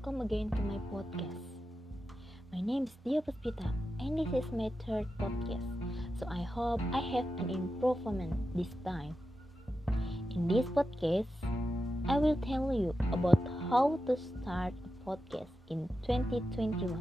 welcome again to my podcast. My name is Dia Puspita, and this is my third podcast, so I hope I have an improvement this time. In this podcast, I will tell you about how to start a podcast in 2021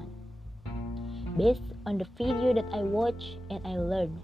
based on the video that I watched and I learned.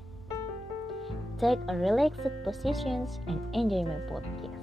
Take a relaxed positions and enjoy my podcast.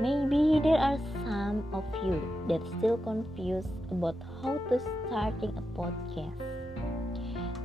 Maybe there are some of you that still confused about how to starting a podcast.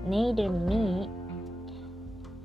Neither me,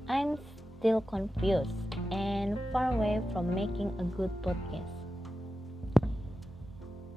I'm still confused and far away from making a good podcast.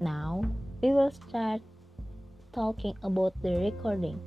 Now, we will start talking about the recording.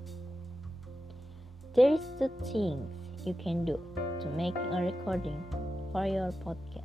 There is two things you can do to make a recording for your podcast.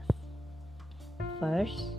First,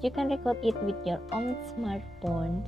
you can record it with your own smartphone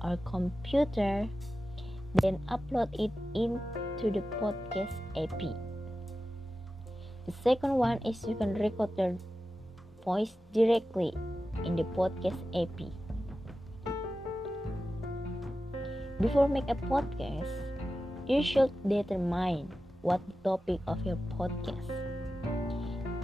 or computer, then upload it into the podcast app. The second one is you can record your voice directly in the podcast app. Before make a podcast, you should determine what the topic of your podcast.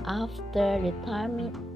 After determining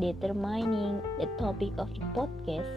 determining the topic of the podcast,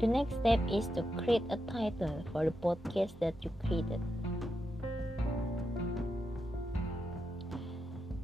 the next step is to create a title for the podcast that you created.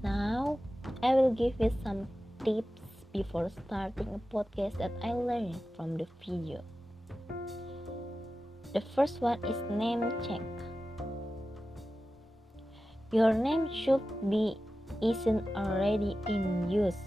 Now, I will give you some tips before starting a podcast that I learned from the video. The first one is name check. Your name should be isn't already in use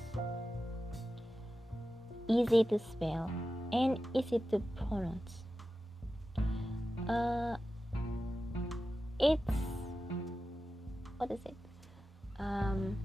easy to spell and easy to pronounce. Uh, it's what is it? Um,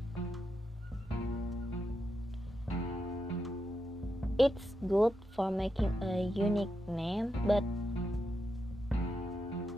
it's good for making a unique name, but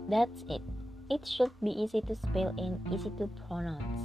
that's it. It should be easy to spell and easy to pronounce.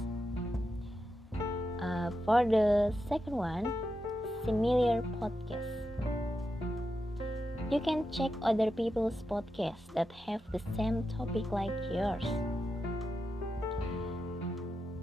Uh, for the second one, similar podcasts. You can check other people's podcasts that have the same topic like yours.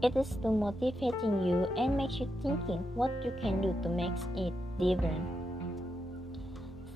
It is to motivating you and makes you thinking what you can do to make it different.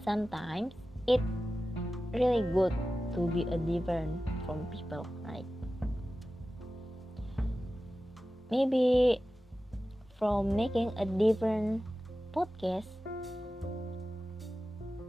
Sometimes it's really good to be a different from people, right? Maybe from making a different podcast,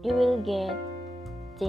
you will get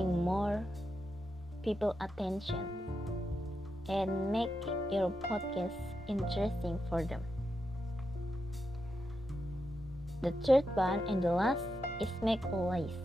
more people attention and make your podcast interesting for them. The third one and the last is make a list.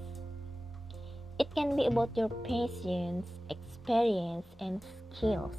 It can be about your patience, experience, and skills.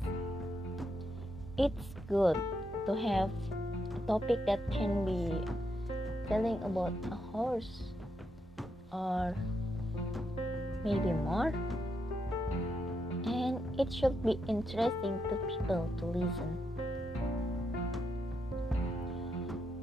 It's good to have a topic that can be telling about a horse or maybe more. And it should be interesting to people to listen.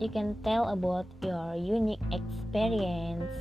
You can tell about your unique experience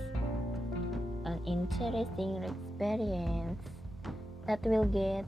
an interesting experience that will get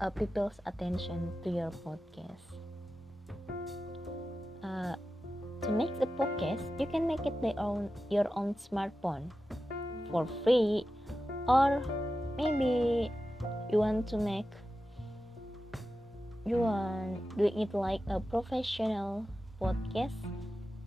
uh, people's attention to your podcast make the podcast, you can make it their own your own smartphone for free. Or maybe you want to make you want doing it like a professional podcast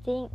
thing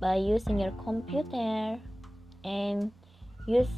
by using your computer and use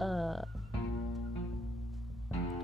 uh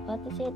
what is it?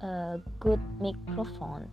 Uh, good microphones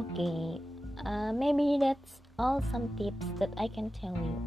Okay, uh, maybe that's all some tips that I can tell you.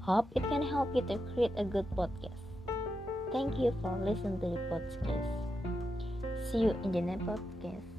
Hope it can help you to create a good podcast. Thank you for listening to the podcast. See you in the next podcast.